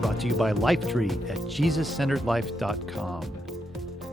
brought to you by Lifetree at JesusCenteredLife.com.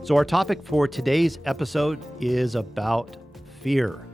So, our topic for today's episode is about fear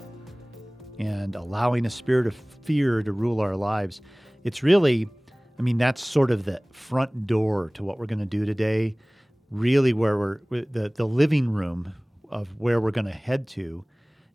and allowing a spirit of fear to rule our lives. It's really, I mean, that's sort of the front door to what we're going to do today. Really, where we're the, the living room of where we're going to head to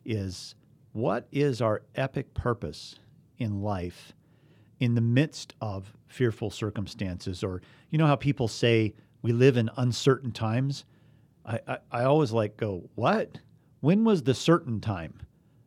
is what is our epic purpose in life in the midst of fearful circumstances? Or, you know, how people say we live in uncertain times? I, I, I always like go, what? When was the certain time?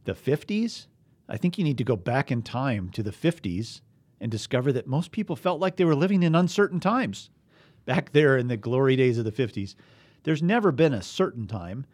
The 50s? I think you need to go back in time to the 50s and discover that most people felt like they were living in uncertain times back there in the glory days of the 50s. There's never been a certain time,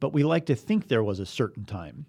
but we like to think there was a certain time.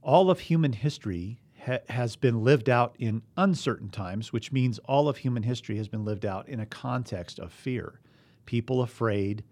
All of human history ha- has been lived out in uncertain times, which means all of human history has been lived out in a context of fear. People afraid,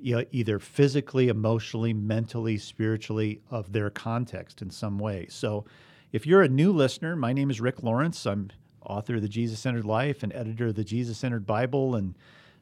you know, either physically, emotionally, mentally, spiritually, of their context in some way. So, if you're a new listener, my name is Rick Lawrence. I'm author of the Jesus Centered Life and editor of the Jesus Centered Bible, and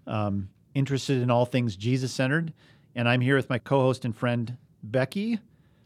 um, interested in all things Jesus centered. And I'm here with my co-host and friend Becky.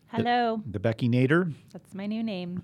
Hello. The, the Becky Nader. That's my new name.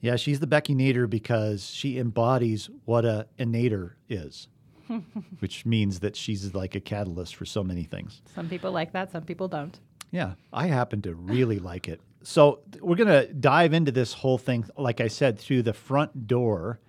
Yeah, she's the Becky Nader because she embodies what a innator is, which means that she's like a catalyst for so many things. Some people like that, some people don't. Yeah, I happen to really like it. So we're going to dive into this whole thing, like I said, through the front door,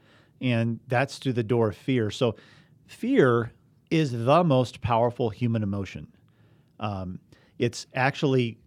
and that's through the door of fear. So fear is the most powerful human emotion. Um, it's actually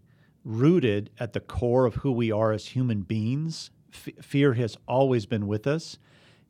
rooted at the core of who we are as human beings. F- fear has always been with us.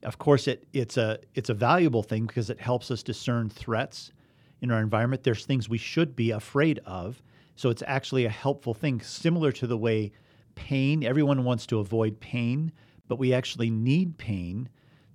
Of course, it, it's a it's a valuable thing because it helps us discern threats in our environment. There's things we should be afraid of, so it's actually a helpful thing. Similar to the way pain, everyone wants to avoid pain, but we actually need pain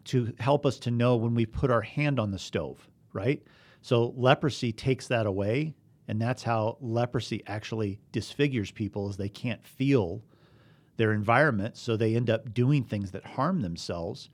to help us to know when we put our hand on the stove, right? So leprosy takes that away and that's how leprosy actually disfigures people is they can't feel their environment so they end up doing things that harm themselves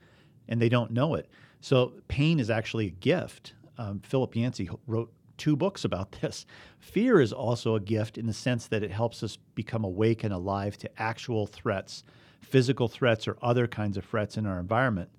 and they don't know it. So pain is actually a gift. Um, philip yancey wrote two books about this. Fear is also a gift in the sense that it helps us become awake and alive to actual threats physical threats or other kinds of threats in our environment.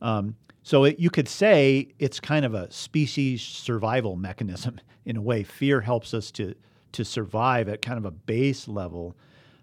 Um, so it, you could say it's kind of a species survival mechanism in a way. Fear helps us to to survive at kind of a base level,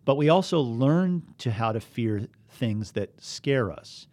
but we also learn to how to fear things that scare us.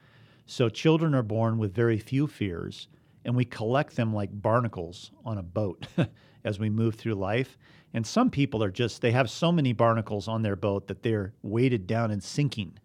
So children are born with very few fears, and we collect them like barnacles on a boat as we move through life. And some people are just they have so many barnacles on their boat that they're weighted down and sinking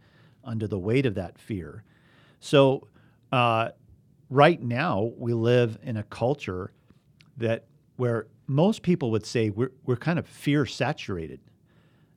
under the weight of that fear. So uh, right now, we live in a culture that where most people would say we're, we're kind of fear saturated.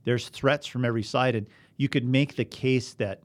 There's threats from every side, and you could make the case that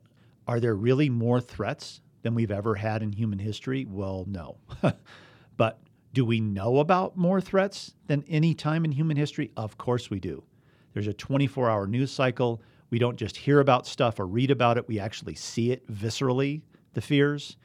are there really more threats than we've ever had in human history? Well, no. but do we know about more threats than any time in human history? Of course we do. There's a 24 hour news cycle. We don't just hear about stuff or read about it, we actually see it viscerally, the fears.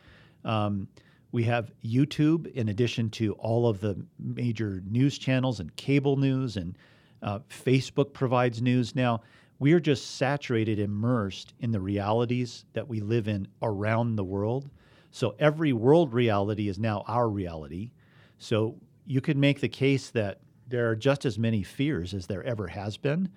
Um, we have YouTube in addition to all of the major news channels and cable news, and uh, Facebook provides news. Now, we are just saturated, immersed in the realities that we live in around the world. So every world reality is now our reality. So you could make the case that there are just as many fears as there ever has been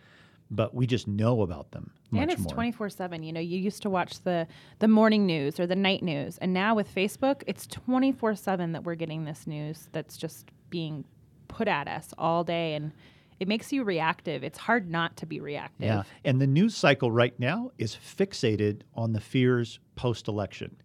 but we just know about them and it's 24 7 you know you used to watch the the morning news or the night news. And now with facebook it's 24 7 that we're getting this news that's just being put at us all day. And it makes you reactive. It's hard not to be reactive. Yeah. And the news cycle right now is fixated on the fears post election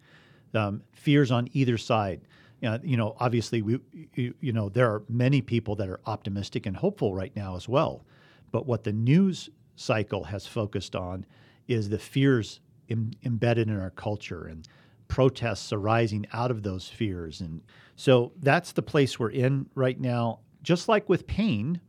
um, fears on either side. Uh, you know, obviously, we, you, you know, there are many people that are optimistic and hopeful right now as well. But what the news cycle has focused on is the fears Im- embedded in our culture and protests arising out of those fears. And so that's the place we're in right now. Just like with pain,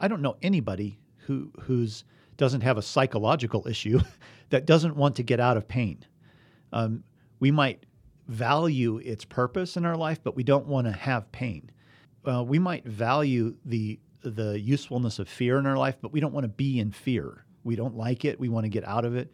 I don't know anybody who who's doesn't have a psychological issue that doesn't want to get out of pain. Um, we might value its purpose in our life, but we don't want to have pain. Uh, we might value the the usefulness of fear in our life, but we don't want to be in fear. We don't like it. We want to get out of it.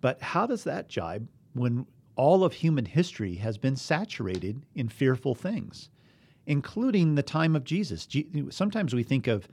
But how does that jibe when all of human history has been saturated in fearful things, including the time of Jesus? Sometimes we think of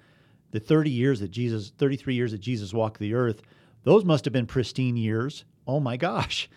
the 30 years that Jesus, 33 years that Jesus walked the earth, those must have been pristine years. Oh my gosh,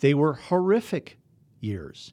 they were horrific years.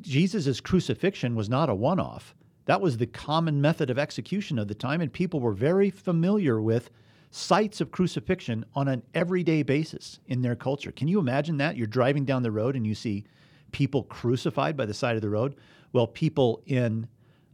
Jesus' crucifixion was not a one off. That was the common method of execution of the time, and people were very familiar with sites of crucifixion on an everyday basis in their culture. Can you imagine that? You're driving down the road and you see people crucified by the side of the road. Well, people in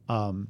um,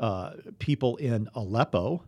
uh, people in Aleppo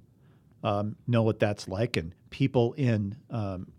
um, know what that's like, and people in um,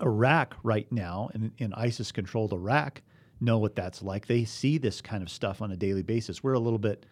Iraq right now, in, in ISIS controlled Iraq, know what that's like. They see this kind of stuff on a daily basis. We're a little bit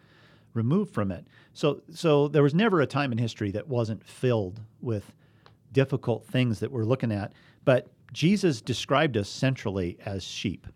removed from it. So, so there was never a time in history that wasn't filled with difficult things that we're looking at. But Jesus described us centrally as sheep.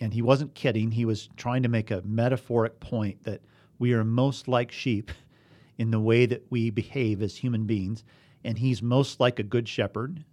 And he wasn't kidding. He was trying to make a metaphoric point that we are most like sheep in the way that we behave as human beings. And he's most like a good shepherd,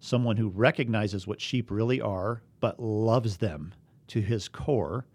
someone who recognizes what sheep really are, but loves them to his core.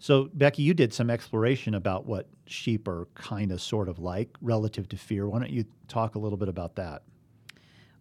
So, Becky, you did some exploration about what sheep are kind of sort of like relative to fear. Why don't you talk a little bit about that?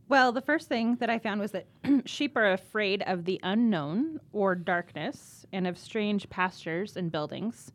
Well, the first thing that I found was that sheep are afraid of the unknown or darkness and of strange pastures and buildings.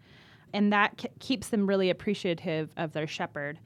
And that keeps them really appreciative of their shepherd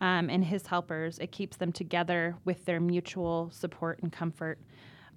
um, and his helpers. It keeps them together with their mutual support and comfort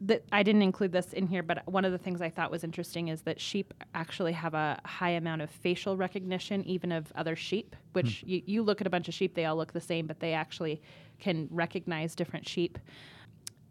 that I didn't include this in here, but one of the things I thought was interesting is that sheep actually have a high amount of facial recognition, even of other sheep. Which hmm. you, you look at a bunch of sheep, they all look the same, but they actually can recognize different sheep.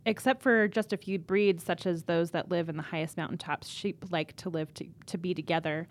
Except for just a few breeds, such as those that live in the highest mountaintops, sheep like to live to, to be together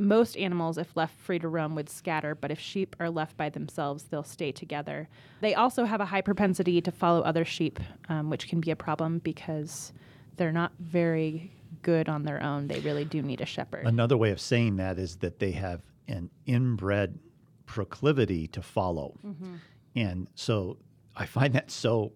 most animals, if left free to roam, would scatter, but if sheep are left by themselves, they'll stay together. They also have a high propensity to follow other sheep, um, which can be a problem because they're not very good on their own. They really do need a shepherd. Another way of saying that is that they have an inbred proclivity to follow. Mm-hmm. And so I find that so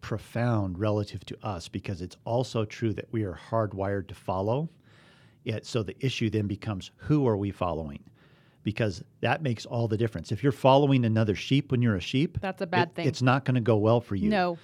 profound relative to us because it's also true that we are hardwired to follow. It, so the issue then becomes who are we following? Because that makes all the difference. If you're following another sheep when you're a sheep, that's a bad it, thing. It's not going to go well for you. No.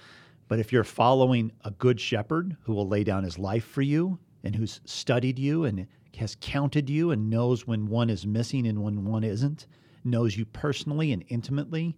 But if you're following a good shepherd who will lay down his life for you and who's studied you and has counted you and knows when one is missing and when one isn't, knows you personally and intimately,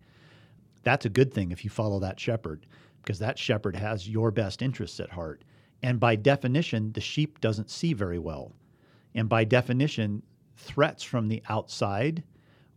that's a good thing if you follow that shepherd because that shepherd has your best interests at heart. And by definition, the sheep doesn't see very well. And by definition, threats from the outside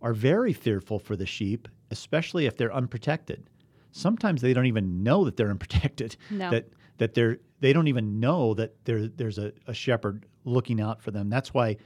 are very fearful for the sheep, especially if they're unprotected. Sometimes they don't even know that they're unprotected. No. That that they're they don't even know that there there's a, a shepherd looking out for them. That's why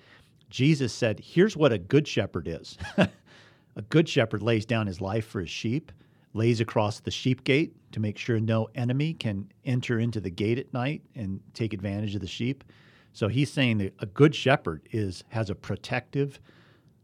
Jesus said, "Here's what a good shepherd is. a good shepherd lays down his life for his sheep, lays across the sheep gate to make sure no enemy can enter into the gate at night and take advantage of the sheep." So he's saying that a good shepherd is has a protective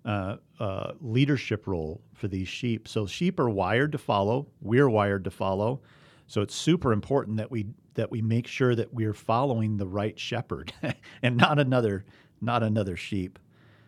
uh, uh, leadership role for these sheep. So sheep are wired to follow. We're wired to follow. So it's super important that we that we make sure that we're following the right shepherd and not another not another sheep.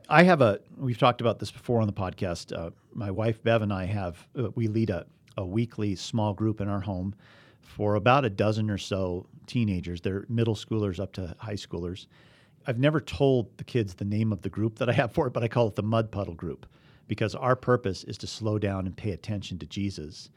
I have a we've talked about this before on the podcast. Uh, my wife Bev and I have uh, we lead a, a weekly small group in our home for about a dozen or so teenagers. They're middle schoolers up to high schoolers. I've never told the kids the name of the group that I have for it, but I call it the Mud Puddle Group because our purpose is to slow down and pay attention to Jesus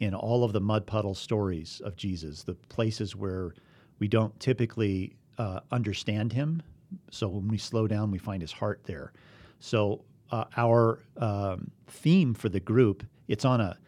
in all of the mud puddle stories of Jesus, the places where we don't typically uh, understand him, So when we slow down, we find his heart there. So uh, our um, theme for the group it's on a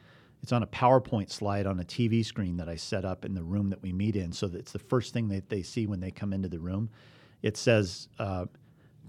it's on a PowerPoint slide on a TV screen that I set up in the room that we meet in. So that it's the first thing that they see when they come into the room. It says, uh,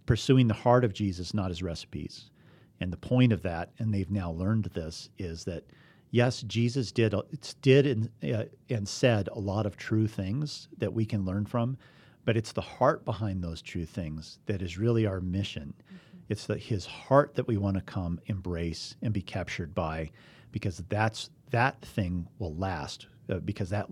"Pursuing the heart of Jesus, not his recipes." And the point of that, and they've now learned this, is that yes, Jesus did did and, uh, and said a lot of true things that we can learn from, but it's the heart behind those true things that is really our mission. Mm-hmm. It's the, his heart that we want to come embrace and be captured by, because that's that thing will last. Uh, because that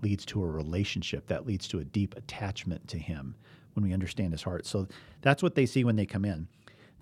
leads to a relationship, that leads to a deep attachment to him when we understand his heart. So that's what they see when they come in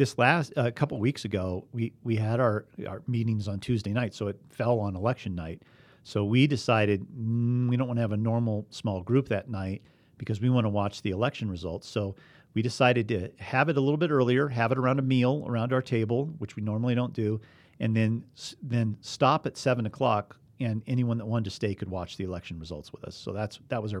this last a uh, couple weeks ago, we we had our our meetings on Tuesday night, so it fell on election night. So we decided mm, we don't want to have a normal small group that night because we want to watch the election results. So we decided to have it a little bit earlier, have it around a meal around our table, which we normally don't do, and then then stop at seven o'clock, and anyone that wanted to stay could watch the election results with us. So that's that was our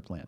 plan.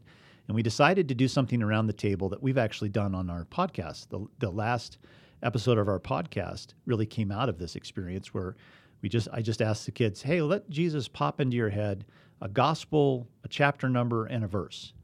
And we decided to do something around the table that we've actually done on our podcast. The the last episode of our podcast really came out of this experience where we just I just asked the kids, "Hey, let Jesus pop into your head a gospel, a chapter number, and a verse."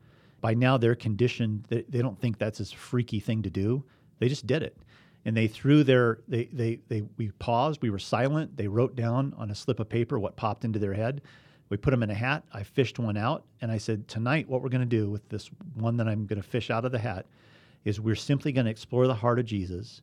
By now, they're conditioned; they, they don't think that's a freaky thing to do. They just did it, and they threw their they they they we paused, we were silent. They wrote down on a slip of paper what popped into their head. We put them in a hat. I fished one out, and I said, "Tonight, what we're going to do with this one that I'm going to fish out of the hat." Is we're simply going to explore the heart of Jesus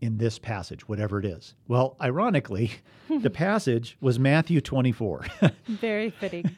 in this passage, whatever it is? Well, ironically, the passage was Matthew 24. Very fitting.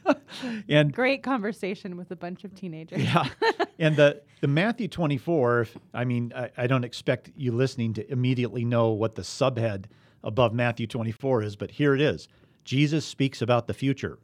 and great conversation with a bunch of teenagers. yeah. And the, the Matthew 24, I mean, I, I don't expect you listening to immediately know what the subhead above Matthew 24 is, but here it is. Jesus speaks about the future.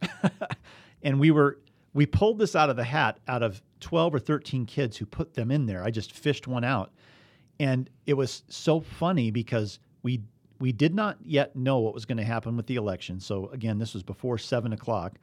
and we were we pulled this out of the hat out of 12 or 13 kids who put them in there. I just fished one out and it was so funny because we we did not yet know what was going to happen with the election. So again, this was before seven o'clock.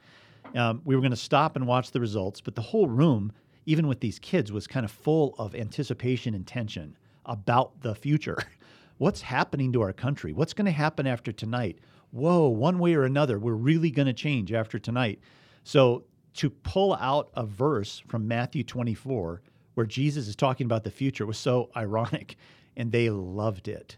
Um, we were going to stop and watch the results, but the whole room, even with these kids, was kind of full of anticipation and tension about the future. What's happening to our country? What's going to happen after tonight? Whoa, one way or another, we're really going to change after tonight. So to pull out a verse from Matthew 24 where Jesus is talking about the future was so ironic, and they loved it,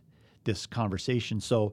this conversation. So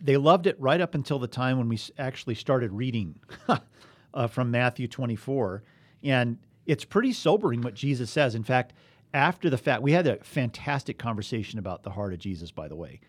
they loved it right up until the time when we actually started reading uh, from Matthew 24. And it's pretty sobering what Jesus says. In fact, after the fact, we had a fantastic conversation about the heart of Jesus, by the way.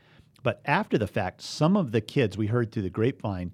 But after the fact, some of the kids we heard through the grapevine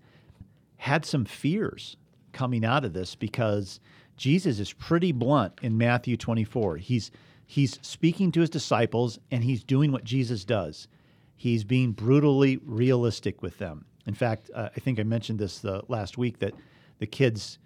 had some fears coming out of this because Jesus is pretty blunt in Matthew 24. He's he's speaking to his disciples and he's doing what Jesus does. He's being brutally realistic with them. In fact, uh, I think I mentioned this uh, last week that the kids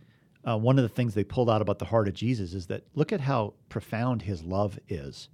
uh, one of the things they pulled out about the heart of Jesus is that look at how profound his love is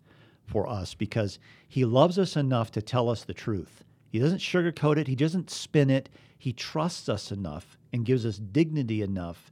for us because he loves us enough to tell us the truth. He doesn't sugarcoat it, he doesn't spin it. He trusts us enough and gives us dignity enough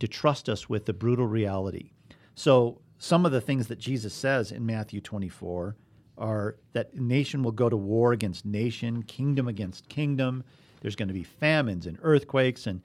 to trust us with the brutal reality. So, some of the things that Jesus says in Matthew 24 are that nation will go to war against nation, kingdom against kingdom. There's going to be famines and earthquakes and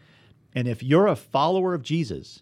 and if you're a follower of Jesus,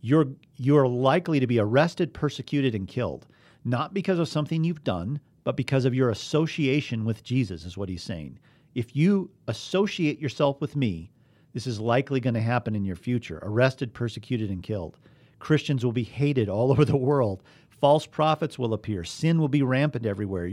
you're you're likely to be arrested, persecuted and killed, not because of something you've done, but because of your association with Jesus is what he's saying. If you associate yourself with me, this is likely going to happen in your future arrested, persecuted, and killed. Christians will be hated all over the world. False prophets will appear. Sin will be rampant everywhere.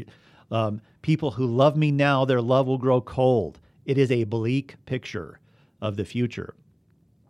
Um, people who love me now, their love will grow cold. It is a bleak picture of the future.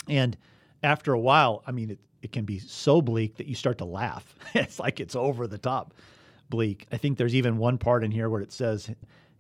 And after a while, I mean, it, it can be so bleak that you start to laugh. it's like it's over the top bleak. I think there's even one part in here where it says,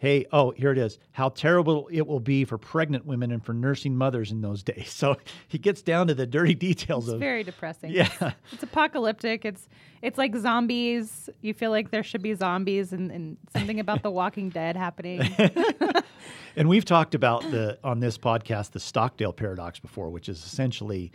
hey, oh, here it is, how terrible it will be for pregnant women and for nursing mothers in those days. So he gets down to the dirty details it's of very depressing. Yeah. It's, it's, apocalyptic. It's it's like zombies. You feel like there should be zombies and, and something about the walking dead happening. and we've talked about the on this podcast the Stockdale paradox before, which is essentially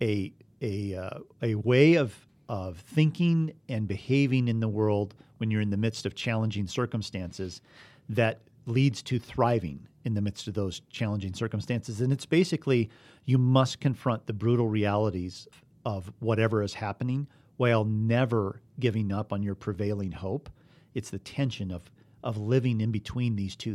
a a uh, a way of of thinking and behaving in the world when you're in the midst of challenging circumstances that leads to thriving in the midst of those challenging circumstances. And it's basically you must confront the brutal realities of whatever is happening while never giving up on your prevailing hope. It's the tension of, of living in between these two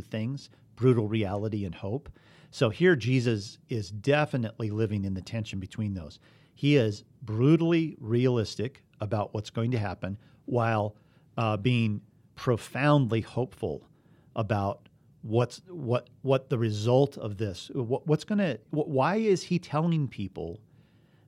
things brutal reality and hope. So here, Jesus is definitely living in the tension between those. He is brutally realistic about what's going to happen while uh, being profoundly hopeful about what's what what the result of this what, what's going to why is he telling people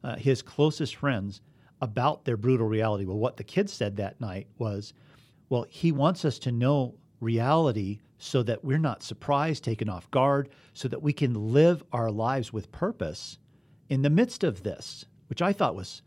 uh, his closest friends about their brutal reality? Well what the kids said that night was well he wants us to know reality so that we're not surprised taken off guard so that we can live our lives with purpose in the midst of this which i thought was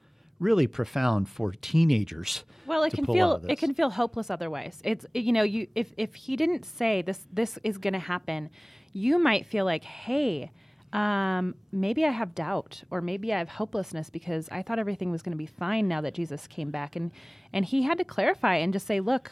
really profound for teenagers. Well, it can feel it can feel hopeless otherwise. It's you know, you if if he didn't say this this is going to happen, you might feel like, "Hey, um, maybe I have doubt or maybe I have hopelessness because I thought everything was going to be fine now that Jesus came back." And and he had to clarify and just say, "Look,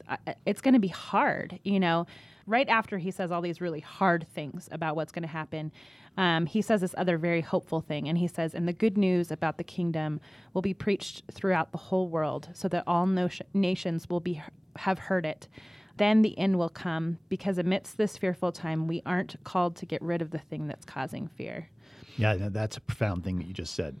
it's going to be hard, you know." Right after he says all these really hard things about what's going to happen, um, he says this other very hopeful thing. And he says, And the good news about the kingdom will be preached throughout the whole world so that all no- nations will be have heard it. Then the end will come because amidst this fearful time, we aren't called to get rid of the thing that's causing fear. Yeah, that's a profound thing that you just said.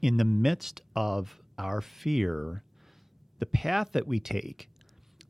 In the midst of our fear, the path that we take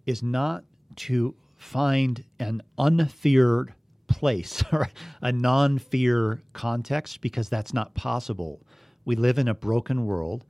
is not to find an unfeared place a non fear context because that's not possible. We live in a broken world.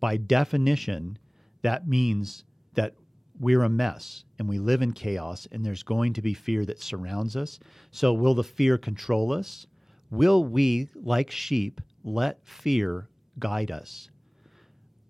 By definition, that means that we're a mess and we live in chaos and there's going to be fear that surrounds us. So, will the fear control us? Will we, like sheep, let fear guide us?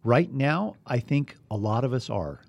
Right now, I think a lot of us are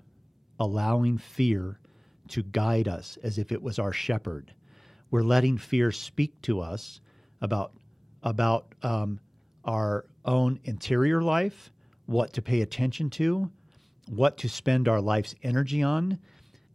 allowing fear to guide us as if it was our shepherd we're letting fear speak to us about about um, our own interior life, what to pay attention to, what to spend our life's energy on.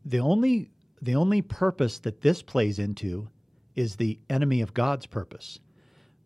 The only the only purpose that this plays into is the enemy of God's purpose.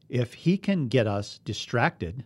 If he can get us distracted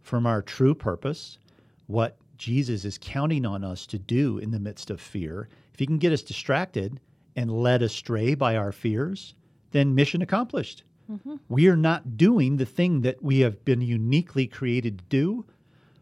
from our true purpose, what Jesus is counting on us to do in the midst of fear, if he can get us distracted, and led astray by our fears, then mission accomplished. Mm-hmm. We are not doing the thing that we have been uniquely created to do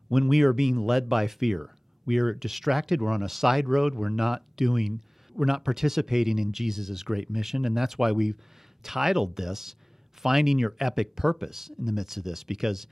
when we are being led by fear. We are distracted, we're on a side road, we're not doing we're not participating in Jesus' great mission and that's why we've titled this finding your epic purpose in the midst of this because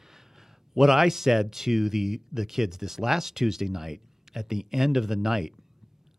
what I said to the the kids this last Tuesday night at the end of the night,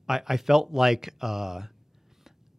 I, I felt like uh,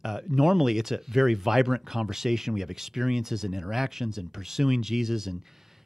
uh, normally it's a very vibrant conversation. We have experiences and interactions and pursuing Jesus, and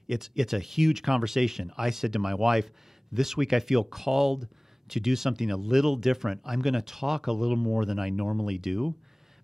it's it's a huge conversation. I said to my wife, this week I feel called to do something a little different. I'm going to talk a little more than I normally do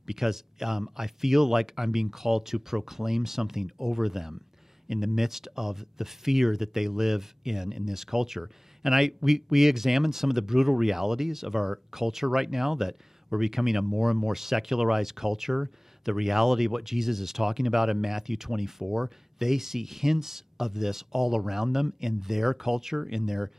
because um, I feel like I'm being called to proclaim something over them in the midst of the fear that they live in in this culture. And I we we examined some of the brutal realities of our culture right now that we're becoming a more and more secularized culture. The reality of what Jesus is talking about in Matthew 24, they see hints of this all around them in their culture, in their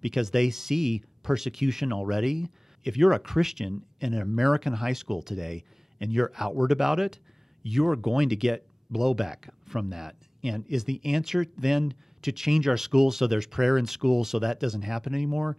because they see persecution already. If you're a Christian in an American high school today and you're outward about it, you're going to get blowback from that. And is the answer then to change our schools so there's prayer in schools so that doesn't happen anymore?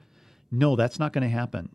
No, that's not going to happen.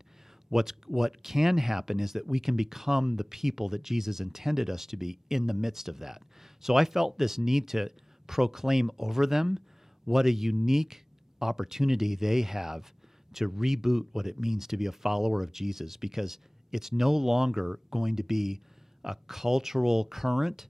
What's, what can happen is that we can become the people that Jesus intended us to be in the midst of that. So I felt this need to proclaim over them what a unique opportunity they have to reboot what it means to be a follower of Jesus because it's no longer going to be a cultural current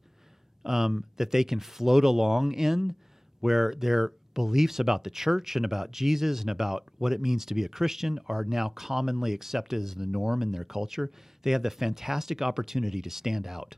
um, that they can float along in where they're beliefs about the church and about Jesus and about what it means to be a Christian are now commonly accepted as the norm in their culture, they have the fantastic opportunity to stand out,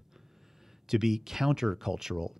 to be countercultural,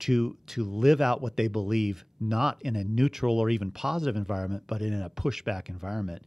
to to live out what they believe, not in a neutral or even positive environment, but in a pushback environment.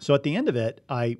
So at the end of it, I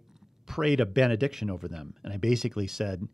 prayed a benediction over them, and I basically said,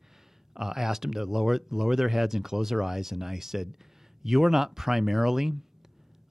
uh, I asked them to lower lower their heads and close their eyes, and I said, "You are not primarily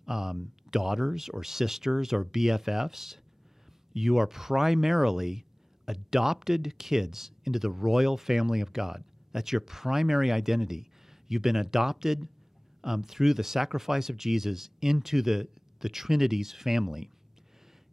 um, daughters or sisters or BFFs. You are primarily adopted kids into the royal family of God. That's your primary identity. You've been adopted um, through the sacrifice of Jesus into the, the Trinity's family.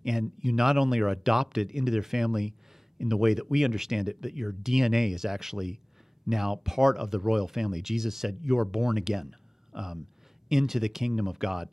And you not only are adopted into their family in the way that we understand it, but your DNA is actually now part of the royal family. Jesus said, You're born again um, into the kingdom of God.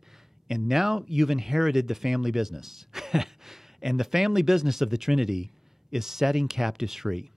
And now you've inherited the family business. and the family business of the Trinity is setting captives free.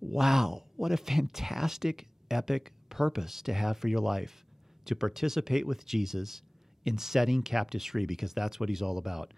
Wow, what a fantastic, epic purpose to have for your life to participate with Jesus in setting captives free, because that's what he's all about.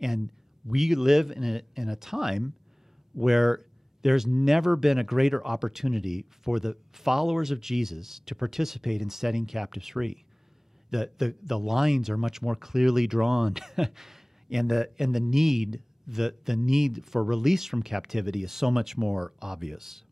And we live in a, in a time where there's never been a greater opportunity for the followers of Jesus to participate in setting captives free. The, the, the lines are much more clearly drawn, and, the, and the need the, the need for release from captivity is so much more obvious.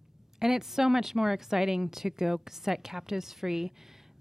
And it's so much more exciting to go set captives free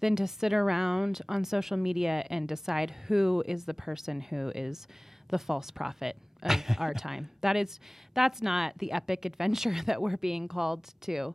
than to sit around on social media and decide who is the person who is the false prophet of our time. That is that's not the epic adventure that we're being called to.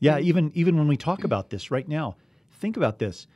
Yeah, even even when we talk about this right now, think about this.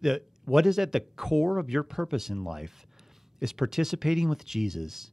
The what is at the core of your purpose in life is participating with Jesus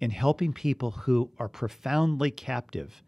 in helping people who are profoundly captive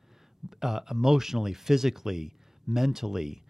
uh, emotionally, physically, mentally,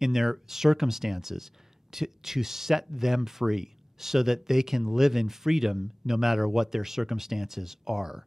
in their circumstances, to, to set them free so that they can live in freedom no matter what their circumstances are.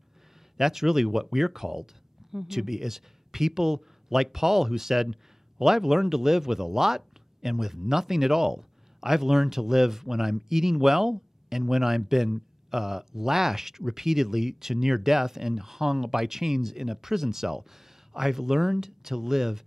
That's really what we're called mm-hmm. to be is people like Paul who said, "Well, I've learned to live with a lot and with nothing at all. I've learned to live when I'm eating well and when I've been uh, lashed repeatedly to near death and hung by chains in a prison cell. I've learned to live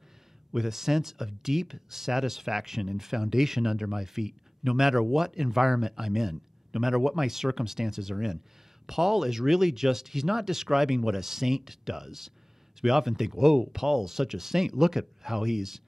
with a sense of deep satisfaction and foundation under my feet, no matter what environment I'm in, no matter what my circumstances are in. Paul is really just, he's not describing what a saint does. So we often think, whoa, Paul's such a saint. Look at how he's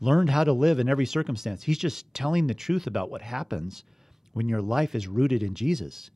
learned how to live in every circumstance. He's just telling the truth about what happens when your life is rooted in Jesus.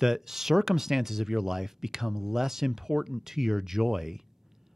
The circumstances of your life become less important to your joy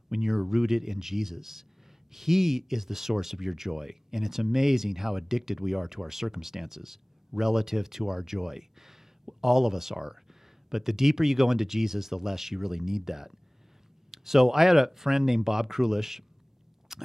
when you're rooted in Jesus. He is the source of your joy. And it's amazing how addicted we are to our circumstances relative to our joy. All of us are. But the deeper you go into Jesus, the less you really need that. So I had a friend named Bob Krulish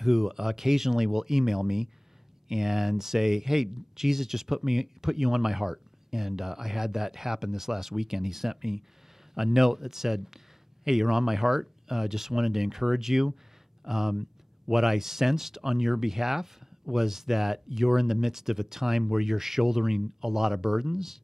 who occasionally will email me and say, "Hey, Jesus just put me put you on my heart." And uh, I had that happen this last weekend. He sent me a note that said, "Hey, you're on my heart. Uh, just wanted to encourage you. Um, what I sensed on your behalf was that you're in the midst of a time where you're shouldering a lot of burdens.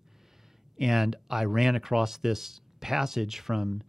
And I ran across this passage from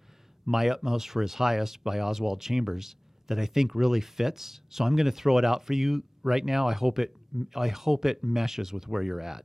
My Utmost for His Highest by Oswald Chambers that I think really fits. So I'm going to throw it out for you right now. I hope it I hope it meshes with where you're at.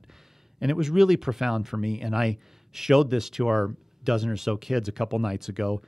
And it was really profound for me and I showed this to our dozen or so kids a couple nights ago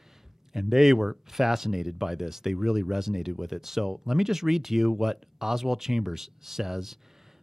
and they were fascinated by this. They really resonated with it. So let me just read to you what Oswald Chambers says.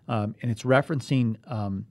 Um, and it's referencing um,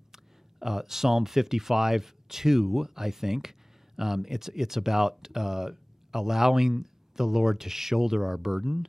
uh, Psalm 55 2, I think. Um, it's, it's about uh, allowing the Lord to shoulder our burden.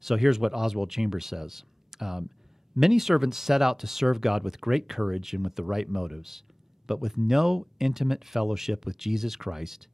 So here's what Oswald Chambers says um, Many servants set out to serve God with great courage and with the right motives, but with no intimate fellowship with Jesus Christ,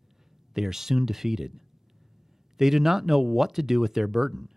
they are soon defeated. They do not know what to do with their burden,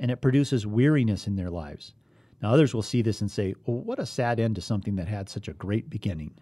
and it produces weariness in their lives. Now, others will see this and say, Well, what a sad end to something that had such a great beginning.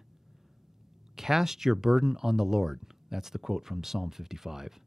Cast your burden on the Lord. That's the quote from Psalm 55.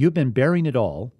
You've been bearing it all,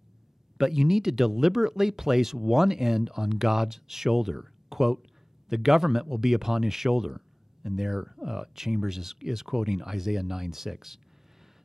but you need to deliberately place one end on God's shoulder. Quote, the government will be upon his shoulder. And there, uh, Chambers is, is quoting Isaiah 9 6.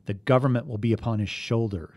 The government will be upon his shoulder.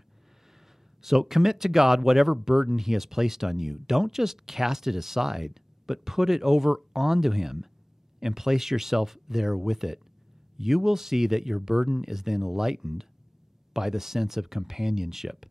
So commit to God whatever burden he has placed on you. Don't just cast it aside, but put it over onto him and place yourself there with it. You will see that your burden is then lightened by the sense of companionship.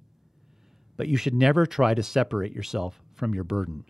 But you should never try to separate yourself from your burden.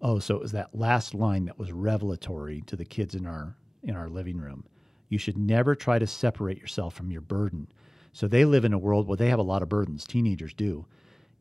Oh, so it was that last line that was revelatory to the kids in our in our living room. You should never try to separate yourself from your burden. So they live in a world where they have a lot of burdens, teenagers do,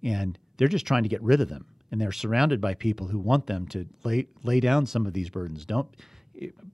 and they're just trying to get rid of them. And they're surrounded by people who want them to lay lay down some of these burdens. Don't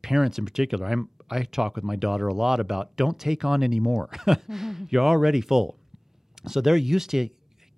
parents in particular. I'm I talk with my daughter a lot about don't take on any more. You're already full. So they're used to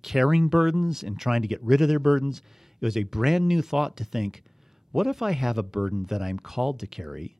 carrying burdens and trying to get rid of their burdens. It was a brand new thought to think, what if I have a burden that I'm called to carry,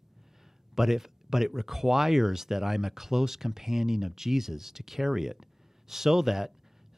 but if but it requires that I'm a close companion of Jesus to carry it, so that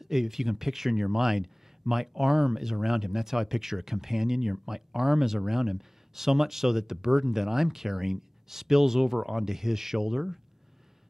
if you can picture in your mind, my arm is around him. That's how I picture a companion. Your, my arm is around him, so much so that the burden that I'm carrying spills over onto his shoulder,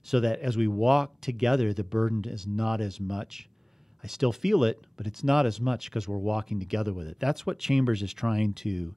so that as we walk together, the burden is not as much. I still feel it, but it's not as much because we're walking together with it. That's what Chambers is trying to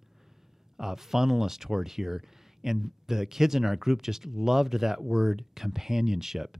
uh, funnel us toward here. And the kids in our group just loved that word companionship.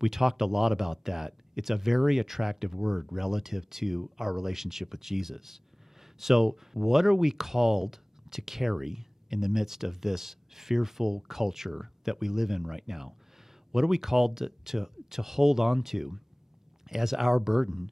We talked a lot about that. It's a very attractive word relative to our relationship with Jesus. So, what are we called to carry in the midst of this fearful culture that we live in right now? What are we called to, to, to hold on to as our burden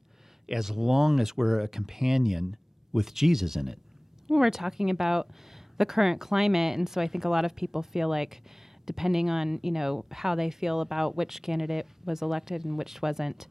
as long as we're a companion with Jesus in it? Well, we're talking about the current climate, and so I think a lot of people feel like, depending on you know how they feel about which candidate was elected and which wasn't,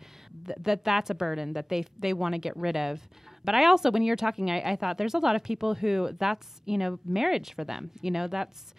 th- that that's a burden that they they want to get rid of. But I also, when you're talking, I, I thought there's a lot of people who that's you know marriage for them. You know that's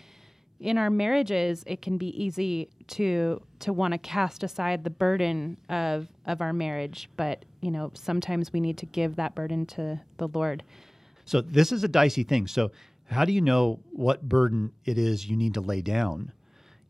in our marriages it can be easy to to want to cast aside the burden of of our marriage but you know sometimes we need to give that burden to the lord so this is a dicey thing so how do you know what burden it is you need to lay down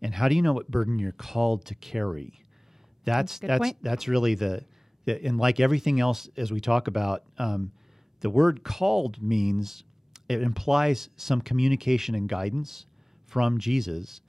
and how do you know what burden you're called to carry? That's Good that's that's really the, the and like everything else as we talk about um, the word called means it implies some communication and guidance from jesus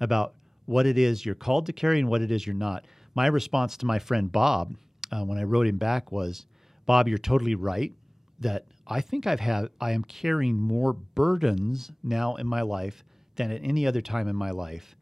about what it is you're called to carry and what it is you're not. My response to my friend bob uh, when i wrote him back was bob you're totally right that I think I've had I am carrying more burdens now in my life than at any other time in my life,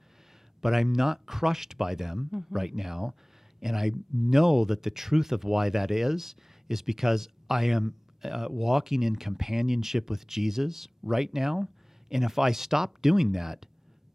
but I'm not crushed by them right now, and I know that the truth of why that is is because I am uh, walking in companionship with Jesus right now, and if I stop doing that,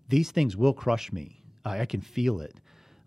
these things will crush me. I, I can feel it,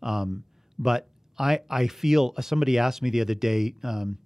um, but I I feel somebody asked me the other day. Um,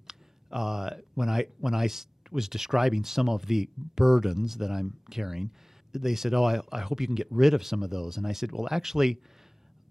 uh, when I when I was describing some of the burdens that I'm carrying, they said, "Oh, I, I hope you can get rid of some of those." And I said, "Well, actually,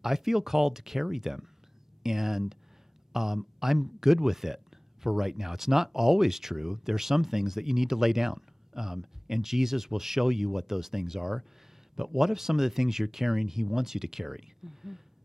I feel called to carry them, and um, I'm good with it for right now. It's not always true. There's some things that you need to lay down, um, and Jesus will show you what those things are. But what if some of the things you're carrying, He wants you to carry?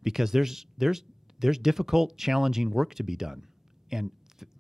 Because there's there's there's difficult, challenging work to be done, and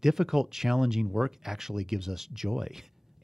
difficult, challenging work actually gives us joy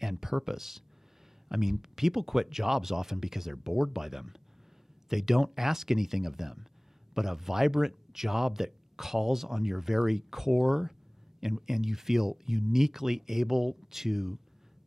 and purpose. I mean, people quit jobs often because they're bored by them. They don't ask anything of them, but a vibrant job that calls on your very core and, and you feel uniquely able to,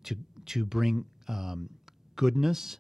to, to bring um, goodness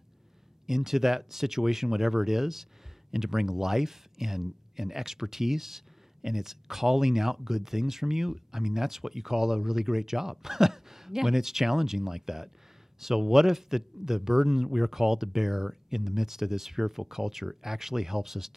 into that situation, whatever it is, and to bring life and, and expertise, and it's calling out good things from you. I mean, that's what you call a really great job Yeah. when it's challenging like that. So, what if the, the burden we are called to bear in the midst of this fearful culture actually helps us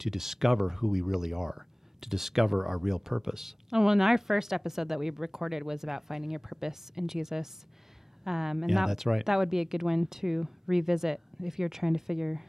to discover who we really are, to discover our real purpose? Oh, well, and our first episode that we recorded was about finding your purpose in Jesus. Um, and Yeah, that, that's right. That would be a good one to revisit if you're trying to figure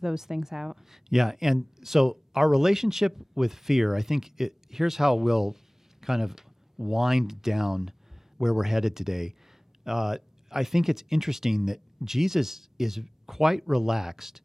those things out. Yeah, and so our relationship with fear, I think it, here's how we'll kind of wind down where we're headed today. Uh, I think it's interesting that Jesus is quite relaxed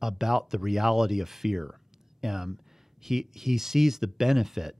about the reality of fear. Um, he he sees the benefit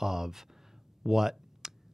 of what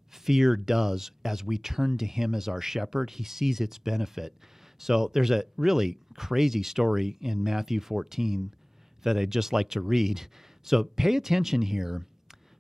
fear does as we turn to Him as our shepherd. He sees its benefit. So there's a really crazy story in Matthew 14 that I'd just like to read. So pay attention here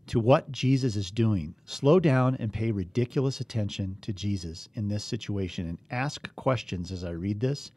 to what Jesus is doing. Slow down and pay ridiculous attention to Jesus in this situation and ask questions as I read this.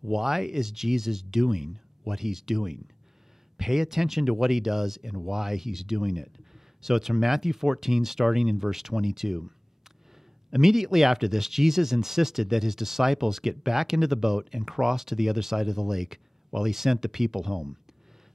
Why is Jesus doing what he's doing? Pay attention to what he does and why he's doing it. So it's from Matthew 14, starting in verse 22. Immediately after this, Jesus insisted that his disciples get back into the boat and cross to the other side of the lake while he sent the people home.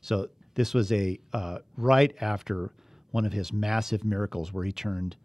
So this was a uh, right after one of his massive miracles where he turned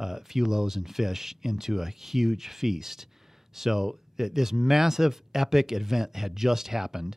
uh, a few loaves and fish into a huge feast. So th- this massive epic event had just happened.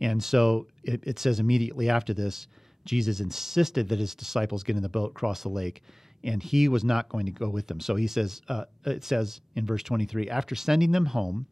And so it, it says immediately after this, Jesus insisted that his disciples get in the boat, cross the lake, and he was not going to go with them. So he says, uh, it says in verse 23, after sending them home,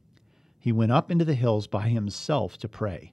he went up into the hills by himself to pray.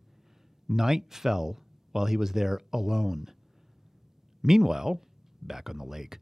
Night fell while he was there alone. Meanwhile, back on the lake,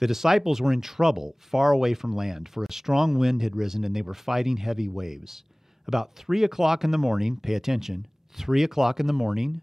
the disciples were in trouble far away from land, for a strong wind had risen and they were fighting heavy waves. About three o'clock in the morning, pay attention, three o'clock in the morning,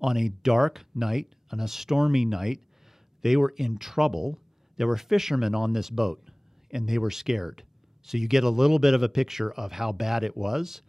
on a dark night, on a stormy night, they were in trouble. There were fishermen on this boat, and they were scared. So you get a little bit of a picture of how bad it was.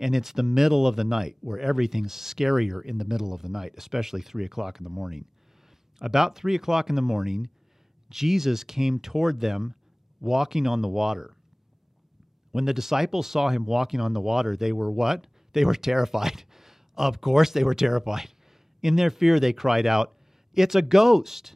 And it's the middle of the night where everything's scarier in the middle of the night, especially three o'clock in the morning. About three o'clock in the morning, Jesus came toward them walking on the water. When the disciples saw him walking on the water, they were what? They were terrified. Of course, they were terrified. In their fear, they cried out, It's a ghost!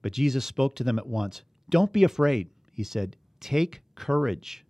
But Jesus spoke to them at once. Don't be afraid, he said. Take courage.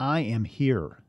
I am here.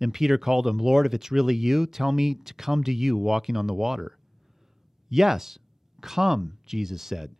Then Peter called him, Lord, if it's really you, tell me to come to you walking on the water. Yes, come, Jesus said.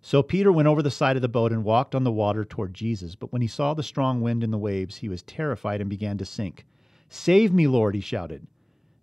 So Peter went over the side of the boat and walked on the water toward Jesus. But when he saw the strong wind and the waves, he was terrified and began to sink. Save me, Lord, he shouted.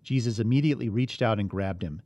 Jesus immediately reached out and grabbed him.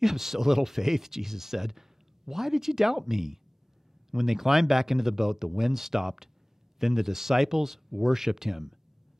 You have so little faith, Jesus said. Why did you doubt me? When they climbed back into the boat, the wind stopped. Then the disciples worshiped him.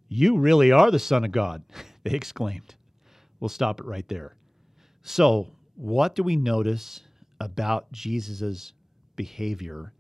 You really are the Son of God, they exclaimed. We'll stop it right there. So, what do we notice about Jesus' behavior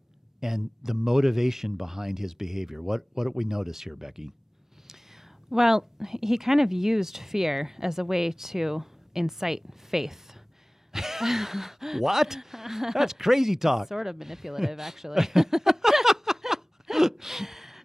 and the motivation behind his behavior? What, what do we notice here, Becky? Well, he kind of used fear as a way to incite faith. what? That's crazy talk. Sort of manipulative, actually.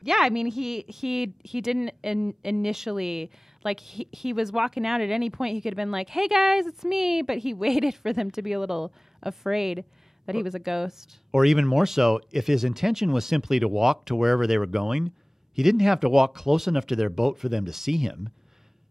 yeah, I mean, he he he didn't in, initially like he he was walking out at any point. He could have been like, "Hey guys, it's me," but he waited for them to be a little afraid that he was a ghost. Or even more so, if his intention was simply to walk to wherever they were going, he didn't have to walk close enough to their boat for them to see him.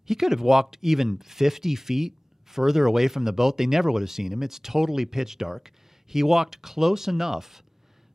He could have walked even 50 feet further away from the boat. They never would have seen him. It's totally pitch dark. He walked close enough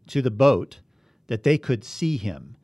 to the boat that they could see him.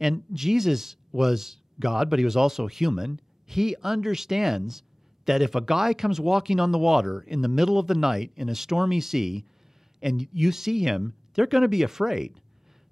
And Jesus was God, but he was also human. He understands that if a guy comes walking on the water in the middle of the night in a stormy sea and you see him, they're going to be afraid.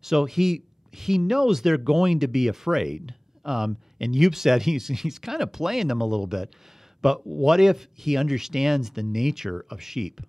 So he he knows they're going to be afraid. Um, and you've said he's he's kind of playing them a little bit. But what if he understands the nature of sheep,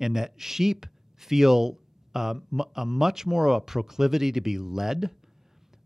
and that sheep feel um, a much more of a proclivity to be led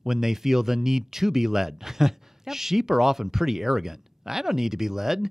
when they feel the need to be led. Yep. sheep are often pretty arrogant. I don't need to be led.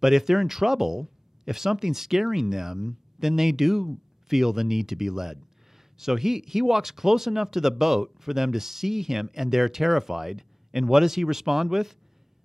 But if they're in trouble, if something's scaring them, then they do feel the need to be led. So he, he walks close enough to the boat for them to see him, and they're terrified. And what does he respond with?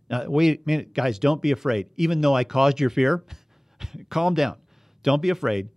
Wait a minute, guys, don't be afraid. Even though I caused your fear, calm down. Don't be afraid.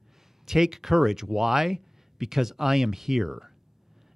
Take courage. Why? Because I am here.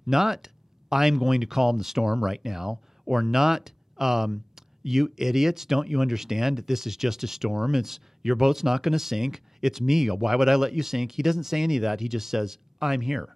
Not I'm going to calm the storm right now, or not um, you idiots, don't you understand that this is just a storm? It's your boat's not going to sink. It's me. Why would I let you sink? He doesn't say any of that. He just says, I'm here.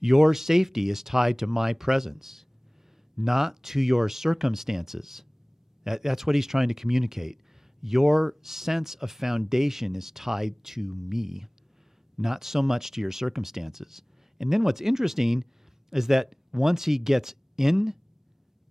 Your safety is tied to my presence, not to your circumstances. That, that's what he's trying to communicate. Your sense of foundation is tied to me, not so much to your circumstances. And then what's interesting is that once he gets in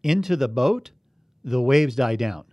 into the boat, the waves die down.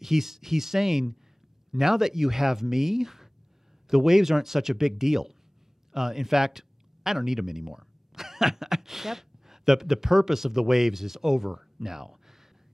He's he's saying, now that you have me, the waves aren't such a big deal. Uh, in fact, I don't need them anymore. Yep. The the purpose of the waves is over now.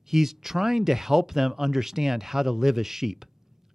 He's trying to help them understand how to live as sheep,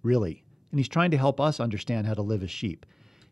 really. And he's trying to help us understand how to live as sheep.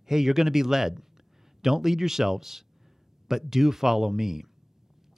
Hey, you're going to be led. Don't lead yourselves, but do follow me.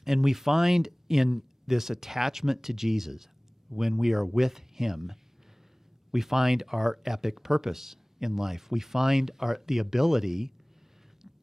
And we find in this attachment to Jesus, when we are with him, we find our epic purpose in life. We find our the ability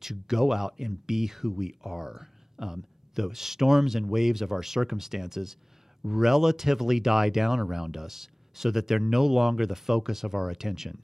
to go out and be who we are. Um, the storms and waves of our circumstances relatively die down around us so that they're no longer the focus of our attention.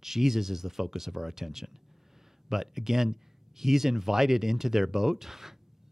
Jesus is the focus of our attention. But again, he's invited into their boat.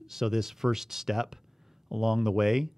So, this first step along the way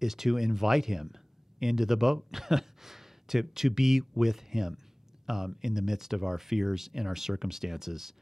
is to invite him into the boat, to, to be with him um, in the midst of our fears and our circumstances,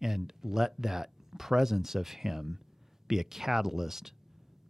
and let that presence of him be a catalyst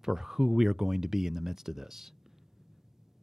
for who we are going to be in the midst of this.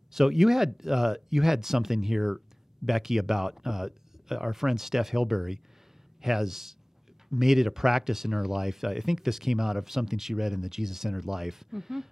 So you had uh, you had something here, Becky, about uh, our friend Steph Hilberry has made it a practice in her life. I think this came out of something she read in the Jesus Centered Life,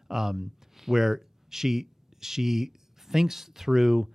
um, where she she thinks through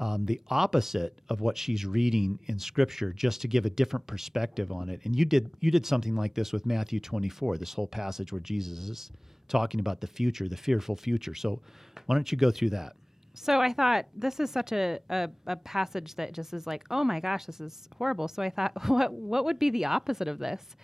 um, the opposite of what she's reading in Scripture, just to give a different perspective on it. And you did you did something like this with Matthew 24, this whole passage where Jesus is talking about the future, the fearful future. So why don't you go through that? So I thought this is such a, a, a passage that just is like, oh my gosh, this is horrible. So I thought, what what would be the opposite of this?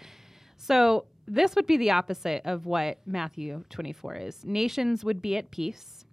So this would be the opposite of what Matthew 24 is. Nations would be at peace.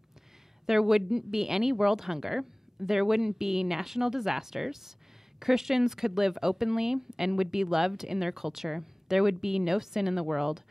There wouldn't be any world hunger. There wouldn't be national disasters. Christians could live openly and would be loved in their culture. There would be no sin in the world.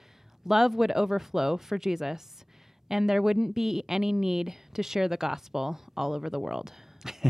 Love would overflow for Jesus and there wouldn't be any need to share the gospel all over the world.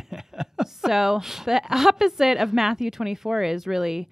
so, the opposite of Matthew 24 is really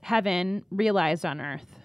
heaven realized on earth.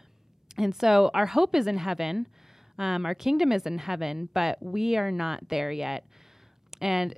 And so, our hope is in heaven, um, our kingdom is in heaven, but we are not there yet. And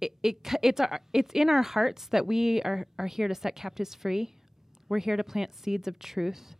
it, it, it's, our, it's in our hearts that we are, are here to set captives free. We're here to plant seeds of truth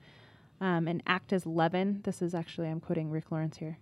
um, and act as leaven. This is actually, I'm quoting Rick Lawrence here.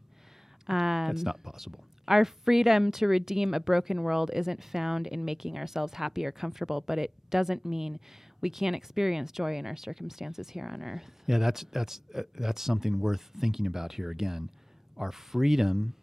Um, That's not possible. Our freedom to redeem a broken world isn't found in making ourselves happy or comfortable, but it doesn't mean we can't experience joy in our circumstances here on earth. Yeah, that's that's uh, that's something worth thinking about here again. Our freedom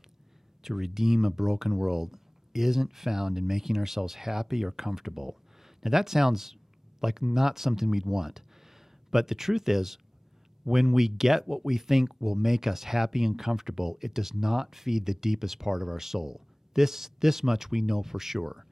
to redeem a broken world isn't found in making ourselves happy or comfortable. Now that sounds like not something we'd want. But the truth is when we get what we think will make us happy and comfortable, it does not feed the deepest part of our soul. This this much we know for sure.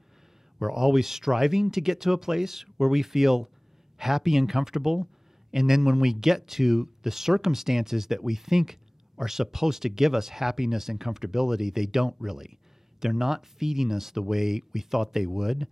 We're always striving to get to a place where we feel happy and comfortable, and then when we get to the circumstances that we think are supposed to give us happiness and comfortability, they don't really. They're not feeding us the way we thought they would.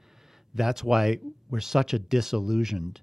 That's why we're such a disillusioned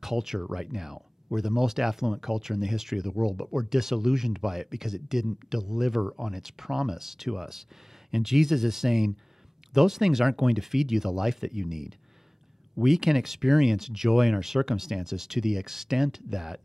culture right now we're the most affluent culture in the history of the world, but we're disillusioned by it because it didn't deliver on its promise to us. And Jesus is saying, those things aren't going to feed you the life that you need. We can experience joy in our circumstances to the extent that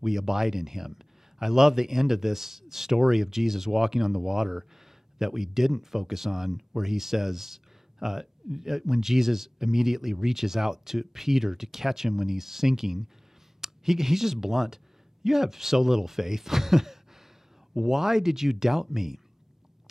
we abide in Him. I love the end of this story of Jesus walking on the water that we didn't focus on, where he says, uh, when Jesus immediately reaches out to Peter to catch him when he's sinking, he, he's just blunt. You have so little faith. Why did you doubt me?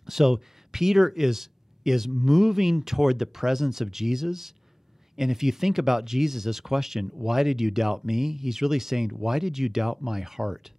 So Peter is is moving toward the presence of Jesus. And if you think about Jesus' question, why did you doubt me? He's really saying, why did you doubt my heart?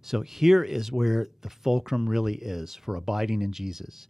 So here is where the fulcrum really is for abiding in Jesus.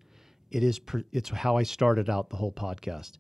It is it's how I started out the whole podcast.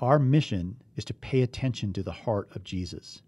Our mission is to pay attention to the heart of Jesus.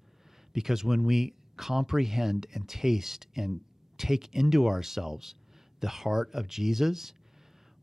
Because when we comprehend and taste and take into ourselves the heart of Jesus,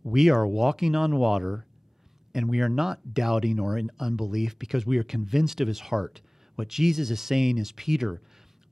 we are walking on water and we are not doubting or in unbelief because we are convinced of his heart. What Jesus is saying is, Peter,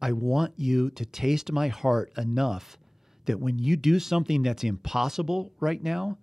I want you to taste my heart enough that when you do something that's impossible right now,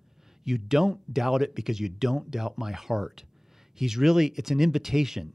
you don't doubt it because you don't doubt my heart. He's really, it's an invitation,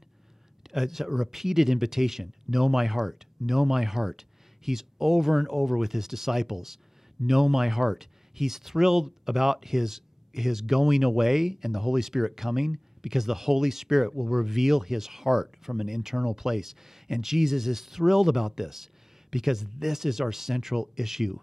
it's a repeated invitation. Know my heart, know my heart. He's over and over with his disciples. Know my heart. He's thrilled about his his going away and the Holy Spirit coming because the Holy Spirit will reveal his heart from an internal place. And Jesus is thrilled about this because this is our central issue.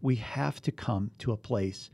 We have to come to a place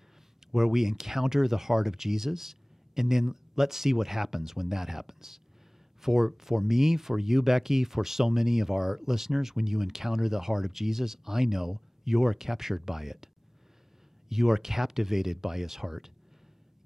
where we encounter the heart of Jesus and then let's see what happens when that happens. For for me, for you Becky, for so many of our listeners when you encounter the heart of Jesus, I know you're captured by it. You are captivated by his heart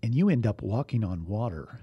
and you end up walking on water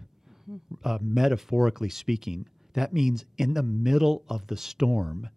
uh, metaphorically speaking, that means in the middle of the storm,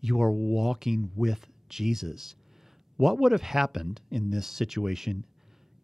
you are walking with Jesus. What would have happened in this situation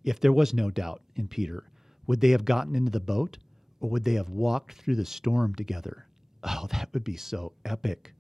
if there was no doubt in Peter? Would they have gotten into the boat or would they have walked through the storm together? Oh, that would be so epic.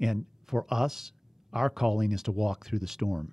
And for us, our calling is to walk through the storm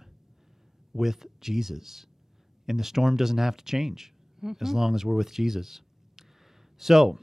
with Jesus. And the storm doesn't have to change mm-hmm. as long as we're with Jesus. So,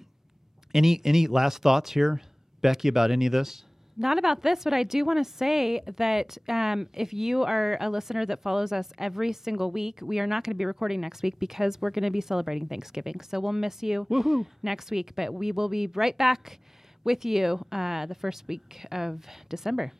any any last thoughts here, Becky, about any of this? Not about this, but I do want to say that um, if you are a listener that follows us every single week, we are not going to be recording next week because we're going to be celebrating Thanksgiving. So we'll miss you Woo-hoo. next week, but we will be right back with you uh, the first week of December.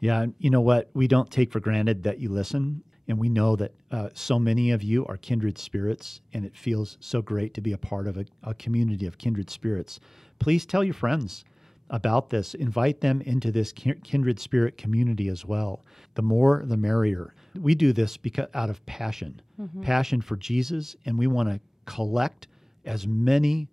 Yeah, you know what? We don't take for granted that you listen. And we know that uh, so many of you are kindred spirits, and it feels so great to be a part of a, a community of kindred spirits. Please tell your friends about this. Invite them into this kindred spirit community as well. The more, the merrier. We do this because out of passion, mm-hmm. passion for Jesus, and we want to collect as many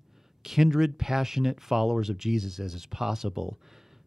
kindred, passionate followers of Jesus as is possible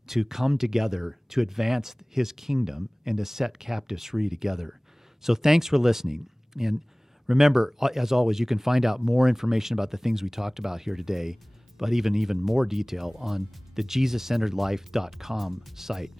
to come together to advance his kingdom and to set captives free together. So thanks for listening. And remember, as always, you can find out more information about the things we talked about here today, but even even more detail on the JesusCenteredLife.com site.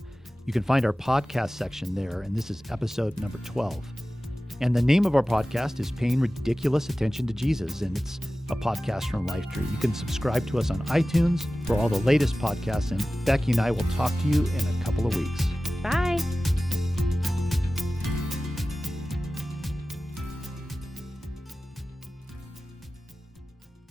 You can find our podcast section there, and this is episode number 12. And the name of our podcast is Paying Ridiculous Attention to Jesus, and it's a podcast from Lifetree. You can subscribe to us on iTunes for all the latest podcasts, and Becky and I will talk to you in a couple of weeks.